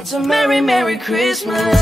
It's a Merry, Merry Christmas.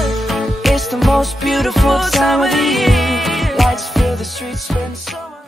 It's the most beautiful time of the year. Lights fill the streets, spend so much.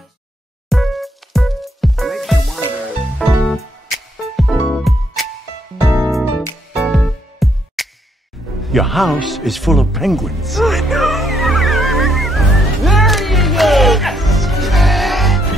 Your house is full of penguins. Did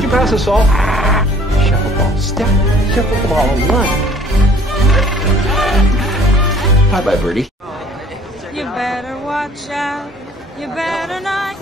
you pass us off? Shuffle ball, step, shuffle ball, run. Bye bye, Birdie. You better watch out. You better not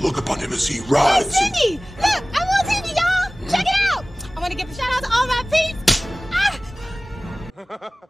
Look upon him as he rides. Hey, Ziggy! Look, I'm on TV, y'all! Check it out! I want to give a shout out to all my peeps! Ah!